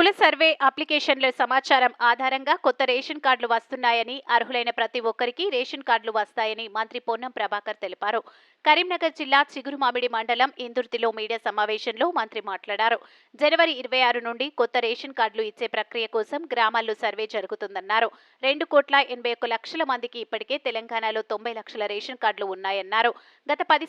కుల సర్వే అప్లికేషన్ల సమాచారం ఆధారంగా కొత్త రేషన్ కార్డులు వస్తున్నాయని అర్హులైన ప్రతి ఒక్కరికి రేషన్ కార్డులు వస్తాయని మంత్రి పొన్నం ప్రభాకర్ తెలిపారు. కరీంనగర్ జిల్లా చిగురుమామిడి మండలం ఇందుర్తిలో మీడియా సమావేశంలో మంత్రి మాట్లాడారు. జనవరి ఇరవై ఆరు నుండి కొత్త రేషన్ కార్డులు ఇచ్చే ప్రక్రియ కోసం గ్రామాల్లో సర్వే జరుగుతుందన్నారు. రెండు కోట్ల ఎనభై ఒక్క లక్షల మందికి ఇప్పటికే తెలంగాణలో తొంభై లక్షల రేషన్ కార్డులు ఉన్నాయన్నారు. గత పది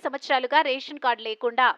సంవత్సరాలుగా రేషన్ కార్డు లేకుండా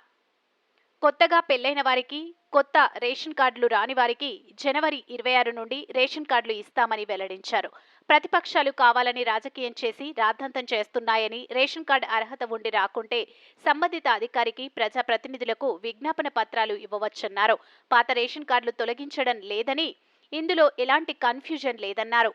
కొత్తగా పెళ్ళైన వారికి కొత్త రేషన్ కార్డులు రాని వారికి జనవరి ఇరవై ఆరు నుండి రేషన్ కార్డులు ఇస్తామని వెల్లడించారు. ప్రతిపక్షాలు కావాలని రాజకీయం చేసి రాద్ధాంతం చేస్తున్నాయని రేషన్ కార్డు అర్హత ఉండి రాకుంటే సంబంధిత అధికారికి ప్రజాప్రతినిధులకు విజ్ఞాపన పత్రాలు ఇవ్వవచ్చన్నారు. పాత రేషన్ కార్డులు తొలగించడం లేదని ఇందులో ఎలాంటి కన్ఫ్యూజన్ లేదన్నారు.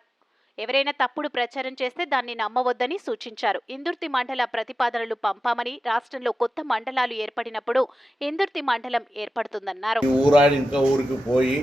ఎవరైనా తప్పుడు ప్రచారం చేస్తే దాన్ని నమ్మవద్దని సూచించారు. ఇందుర్తి మండల ప్రతిపాదనలు పంపామని రాష్ట్రంలో కొత్త మండలాలు ఏర్పడినప్పుడు ఇందుర్తి మండలం ఏర్పడుతుందన్నారు. ఇంకా ఊరికి పోయి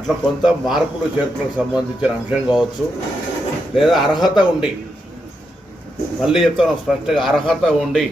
అట్లా కొంత మార్పులు చేర్పులకు సంబంధించిన అంశం కావచ్చు లేదా అర్హత ఉండి మళ్ళీ చెప్తాను స్పష్టంగా అర్హత ఉండి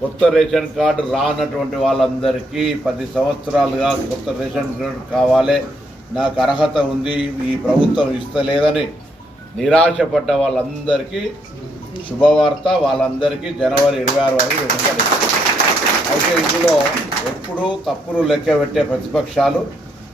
కొత్త రేషన్ కార్డు రానటువంటి వాళ్ళందరికీ పది సంవత్సరాలుగా కొత్త రేషన్ కార్డు కావాలి నాకు అర్హత ఉంది ఈ ప్రభుత్వం ఇస్తలేదని నిరాశపడ్డ వాళ్ళందరికీ శుభవార్త వాళ్ళందరికీ జనవరి ఇరవై ఆరు వరకు రేషన్ అయితే ఇందులో ఎప్పుడూ తప్పులు లెక్క పెట్టే ప్రతిపక్షాలు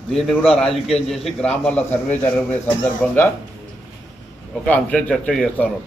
దీన్ని కూడా రాజకీయం చేసి గ్రామాల్లో సర్వే జరిగే సందర్భంగా ఒక అంశం చర్చ చేస్తాను.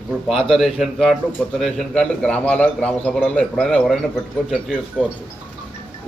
ఇప్పుడు పాత రేషన్ కార్డు కొత్త రేషన్ కార్డు గ్రామాల గ్రామ సభలలో ఎప్పుడైనా ఎవరైనా పెట్టుకొని చర్చ చేసుకోవచ్చు.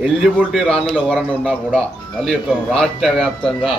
ఎలిజిబిలిటీ రానులు ఎవరైనా ఉన్నా కూడా మళ్ళీ ఒక రాష్ట్ర వ్యాప్తంగా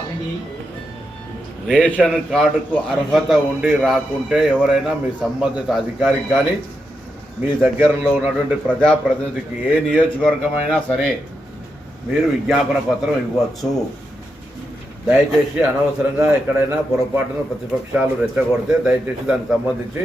రేషన్ కార్డుకు అర్హత ఉండి రాకుంటే ఎవరైనా మీ సంబంధిత అధికారికి కానీ మీ దగ్గరలో ఉన్నటువంటి ప్రజాప్రతినిధికి ఏ నియోజకవర్గమైనా సరే మీరు విజ్ఞాపన పత్రం ఇవ్వచ్చు. దయచేసి అనవసరంగా ఎక్కడైనా పొరపాటున ప్రతిపక్షాలు రెచ్చగొడితే దయచేసి దానికి సంబంధించి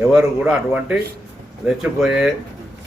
ఎవరు కూడా అటువంటి రెచ్చిపోయే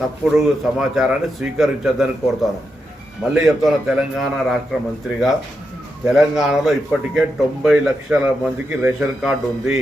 తప్పుడు సమాచారాన్ని స్వీకరించొద్దని కోరుతాను. మళ్ళీ చెప్తాను తెలంగాణ రాష్ట్ర మంత్రిగా తెలంగాణలో ఇప్పటికే తొంభై లక్షల మందికి రేషన్ కార్డు ఉంది.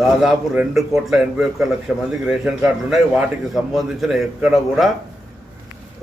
దాదాపు రెండు కోట్ల ఎనభై ఒక్క లక్ష మందికి రేషన్ కార్డులు ఉన్నాయి. వాటికి సంబంధించిన ఎక్కడ కూడా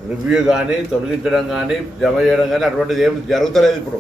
రివ్యూ కానీ తొలగించడం కానీ జమ చేయడం కానీ అటువంటిది ఏమి జరుగుతలేదు ఇప్పుడు.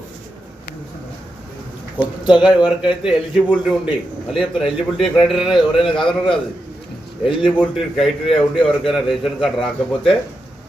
కొత్తగా ఎవరికైతే ఎలిజిబిలిటీ ఉండి మళ్ళీ చెప్తాను ఎలిజిబిలిటీ క్రైటీరియా ఎవరైనా కాదనరు కాదు ఎలిజిబిలిటీ క్రైటీరియా ఉండి ఎవరికైనా రేషన్ కార్డు రాకపోతే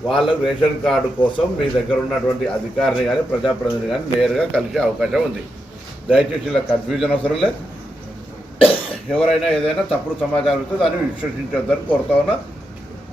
వాళ్ళకు రేషన్ కార్డు కోసం మీ దగ్గర ఉన్నటువంటి అధికారిని కానీ ప్రజాప్రతినిధిని కానీ నేరుగా కలిసే అవకాశం ఉంది. దయచేసి ఇలా కన్ఫ్యూజన్ అవసరం లేదు. ఎవరైనా ఏదైనా తప్పుడు సమాచారం ఇస్తే దాన్ని విశ్వసించొద్దని కోరుతా ఉన్నా.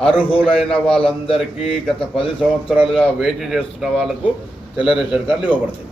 అర్హులైన వాళ్ళందరికీ గత పది సంవత్సరాలుగా వేచి చేస్తున్న వాళ్ళకు తెల్ల రేషన్ కార్డులు ఇవ్వబడతాయి.